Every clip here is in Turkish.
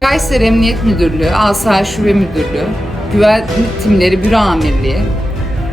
Kayseri Emniyet Müdürlüğü, Asayiş Şube Müdürlüğü, Güvenlik Timleri Büro Amirliği,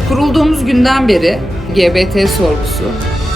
kurulduğumuz günden beri GBT sorgusu,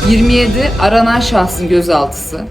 27 aranan şahsın gözaltısı,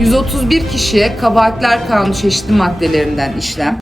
...131 kişiye kabahatler kanunu çeşitli maddelerinden işlem,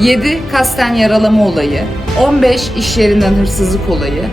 7 kasten yaralama olayı, 15 iş yerinden hırsızlık olayı,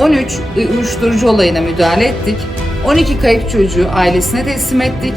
13 uyuşturucu olayına müdahale ettik, 12 kayıp çocuğu ailesine teslim ettik,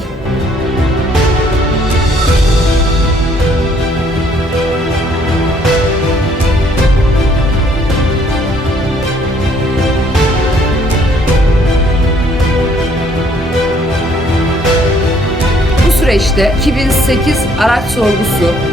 Bu süreçte 2008 araç sorgusu,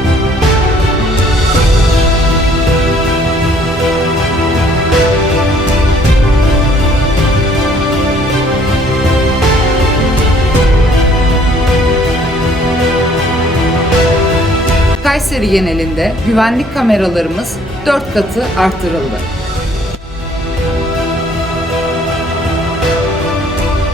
Kayseri genelinde güvenlik kameralarımız 4 katı arttırıldı.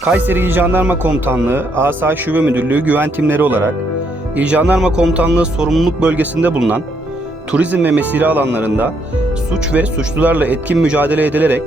Kayseri İl Jandarma Komutanlığı, Asayiş Şube Müdürlüğü güven timleri olarak İl Jandarma Komutanlığı sorumluluk bölgesinde bulunan turizm ve mesire alanlarında suç ve suçlularla etkin mücadele edilerek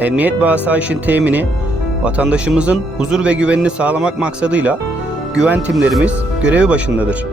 emniyet ve asayişin temini, vatandaşımızın huzur ve güvenini sağlamak maksadıyla güven timlerimiz görevi başındadır.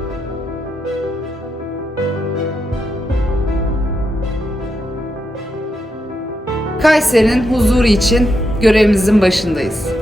Kayseri'nin huzuru için görevimizin başındayız.